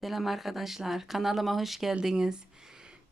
Selam arkadaşlar. Kanalıma hoş geldiniz.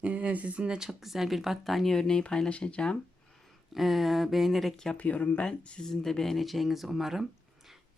Ee, sizinle çok güzel bir battaniye örneği paylaşacağım. Ee, beğenerek yapıyorum ben. Sizin de beğeneceğinizi umarım.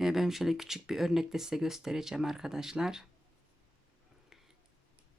Ee, ben şöyle küçük bir örnek de size göstereceğim arkadaşlar.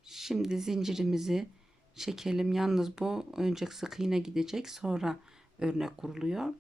Şimdi zincirimizi çekelim. Yalnız bu önce sık iğne gidecek. Sonra örnek kuruluyor.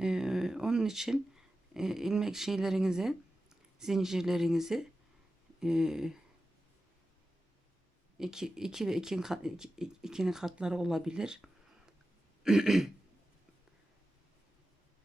Ee, onun için e, ilmek şeylerinizi, zincirlerinizi e, iki, iki ve ikinin, kat- iki, ikinin katları olabilir.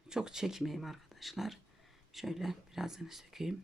Çok çekmeyeyim arkadaşlar. Şöyle birazını sökeyim.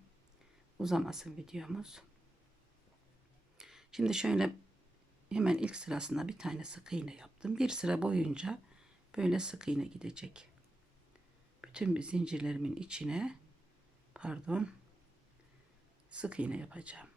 Uzamasın videomuz. Şimdi şöyle hemen ilk sırasında bir tane sık iğne yaptım. Bir sıra boyunca böyle sık iğne gidecek. Bütün bir zincirlerimin içine pardon sık iğne yapacağım.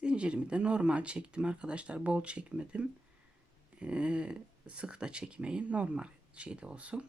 Zincirimi de normal çektim arkadaşlar. Bol çekmedim. Ee, sık da çekmeyin. Normal şeyde olsun.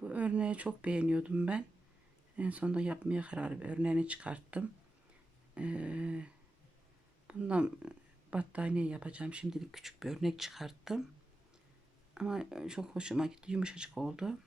Bu örneği çok beğeniyordum ben. En sonunda yapmaya karar verdim. Örneğini çıkarttım. Ee, bundan battaniye yapacağım. Şimdilik küçük bir örnek çıkarttım. Ama çok hoşuma gitti. Yumuşacık oldu.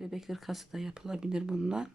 Bebek hırkası da yapılabilir bundan.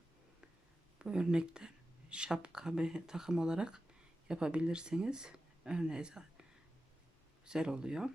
Bu örnekten şapka ve takım olarak yapabilirsiniz. Örneği güzel oluyor.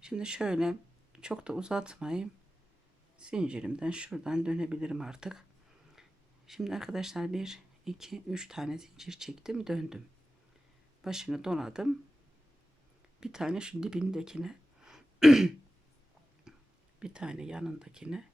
Şimdi şöyle çok da uzatmayayım. Zincirimden şuradan dönebilirim artık. Şimdi arkadaşlar 1 2 3 tane zincir çektim, döndüm. Başını doladım. Bir tane şu dibindekine bir tane yanındakine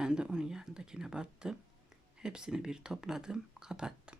tane de onun yanındakine battım. Hepsini bir topladım, kapattım.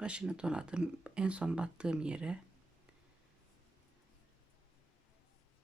Başını doladım. En son battığım yere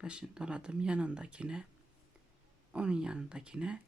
başını doladım yanındakine onun yanındakine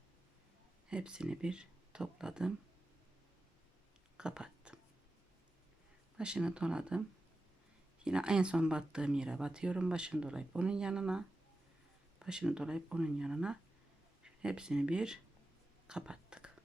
hepsini bir topladım kapattım başını doladım yine en son battığım yere batıyorum başını dolayıp onun yanına başını dolayıp onun yanına hepsini bir kapattık.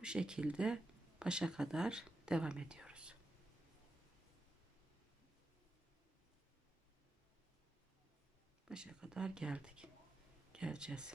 Bu şekilde başa kadar devam ediyoruz. Başa kadar geldik. Geleceğiz.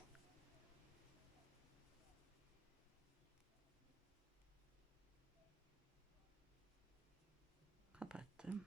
Kapattım.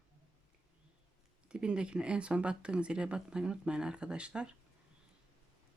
Dibindekini en son battığınız yere batmayı unutmayın arkadaşlar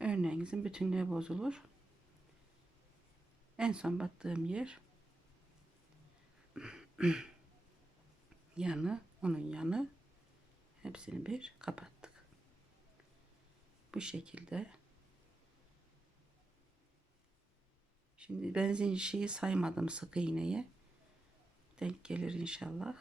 örneğinizin bütünlüğü bozulur. En son battığım yer yanı onun yanı. Hepsini bir kapattık. Bu şekilde. Şimdi ben zincir şeyi saymadım sık iğneyi. Denk gelir inşallah.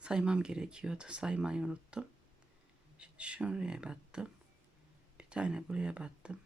Saymam gerekiyordu. Saymayı unuttum. Şimdi şuraya battım bir tane buraya battım.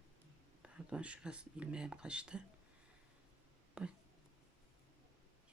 Pardon şurası ilmeğim kaçtı. Bak.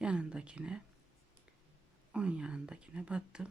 yanındakine onun yanındakine battım.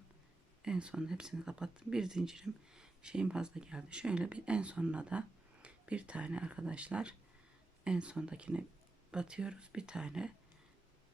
En son hepsini kapattım. Bir zincirim şeyim fazla geldi. Şöyle bir en sonuna da bir tane arkadaşlar en sondakine batıyoruz. Bir tane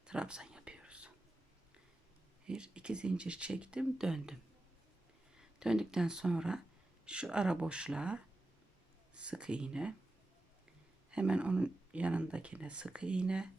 trabzan yapıyoruz. Bir iki zincir çektim döndüm. Döndükten sonra şu ara boşluğa sık iğne. Hemen onun yanındakine sık iğne.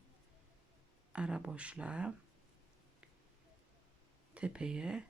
Ara boşluğa. Tepeye.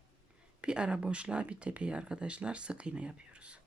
Bir ara boşluğa bir tepeye arkadaşlar sık iğne yapıyoruz.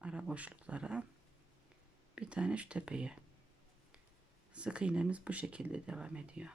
Ara boşluklara. Bir tane şu tepeye. Sık iğnemiz bu şekilde devam ediyor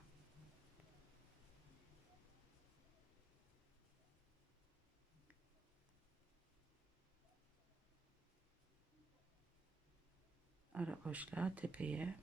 ara boşluğa tepeye.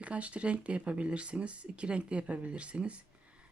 Birkaç renk de yapabilirsiniz. İki renk de yapabilirsiniz.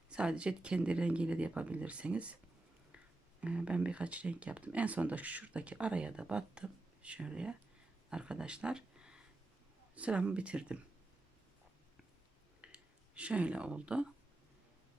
Sadece kendi rengiyle de yapabilirsiniz. Ee, ben birkaç renk yaptım. En sonunda şuradaki araya da battım. Şöyle arkadaşlar sıramı bitirdim. Şöyle oldu.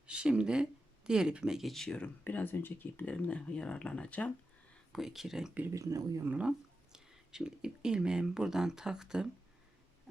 Şimdi diğer ipime geçiyorum. Biraz önceki iplerimden yararlanacağım. Bu iki renk birbirine uyumlu. Şimdi ilmeğimi buradan taktım.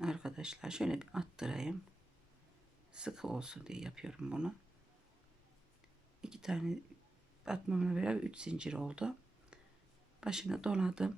Arkadaşlar şöyle bir attırayım. Sıkı olsun diye yapıyorum bunu. İki tane atmamla beraber üç zincir oldu. Başını doladım.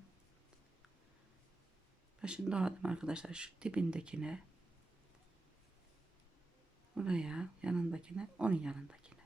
Başını doladım arkadaşlar. Şu dibindekine buraya yanındakine onun yanındakine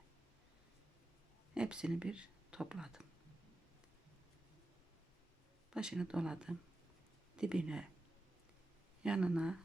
hepsini bir topladım. Başını doladım. Dibine yanına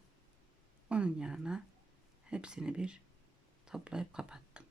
onun yanına hepsini bir toplayıp kapattım.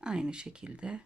Aynı şekilde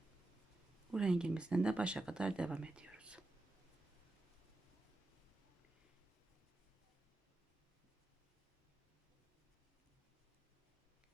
bu rengimizden de başa kadar devam ediyoruz.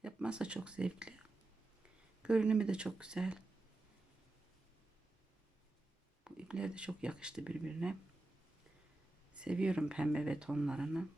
Yapması çok zevkli. Görünümü de çok güzel. Bu ipler de çok yakıştı birbirine. Seviyorum pembe ve tonlarını.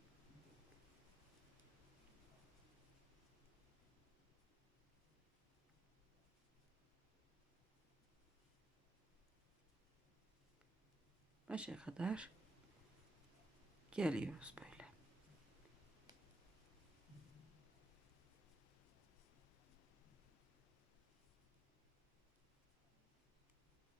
Başa kadar geliyoruz böyle.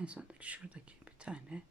En sondaki şuradaki bir tane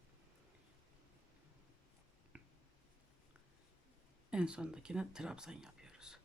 en sondakine trabzan yapıyoruz.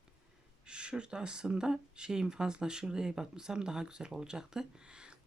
Şurada aslında şeyim fazla şuraya batmışsam daha güzel olacaktı.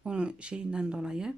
Onun şeyinden dolayı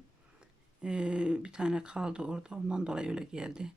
e, bir tane kaldı orada. Ondan dolayı öyle geldi.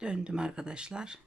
Döndüm arkadaşlar.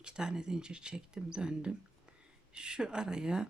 iki tane zincir çektim döndüm. Şu araya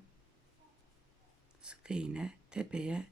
sık iğne tepeye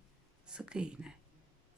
sık iğne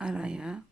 araya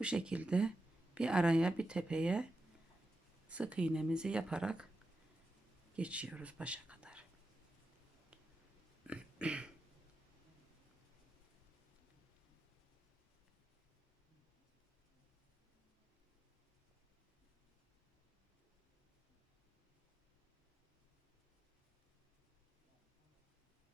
bu şekilde bir araya bir tepeye sık iğnemizi yaparak geçiyoruz başa kadar.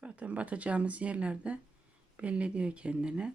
Zaten batacağımız yerlerde belli ediyor kendini.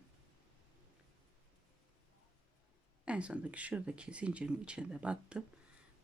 En sondaki şuradaki zincirin içine battım.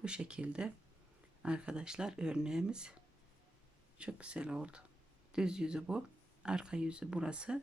Bu şekilde arkadaşlar örneğimiz çok güzel oldu. Düz yüzü bu. Arka yüzü burası.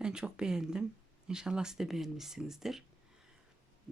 Ben çok beğendim. İnşallah siz de beğenmişsinizdir.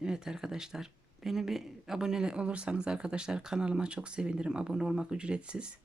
Evet arkadaşlar. Beni bir abone olursanız arkadaşlar kanalıma çok sevinirim. Abone olmak ücretsiz.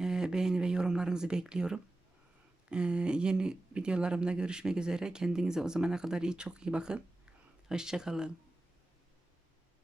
Ee, beğeni ve yorumlarınızı bekliyorum. Ee, yeni videolarımda görüşmek üzere. Kendinize o zamana kadar iyi çok iyi bakın. Hoşçakalın.